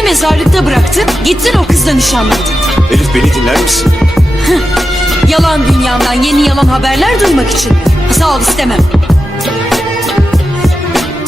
Beni mezarlıkta bıraktın, gittin o kızla nişanlandın. Elif beni dinler misin? Yalan dünyandan yeni yalan haberler duymak için. mi? Sağ ol istemem.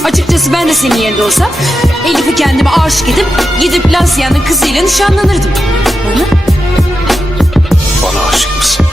Açıkçası ben de senin yerinde olsam Elif'i kendime aşık edip gidip Lasya'nın kızıyla nişanlanırdım. Hı? Bana aşık mısın?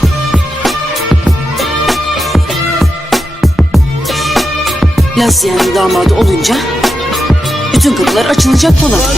Lasya'nın damadı olunca bütün kapılar açılacak Polat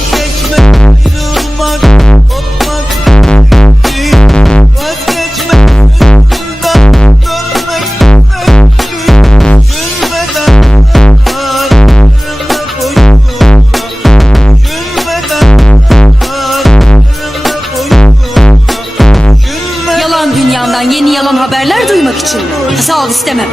Yalan dünyandan yeni yalan haberler duymak için. Sağ ol istemem.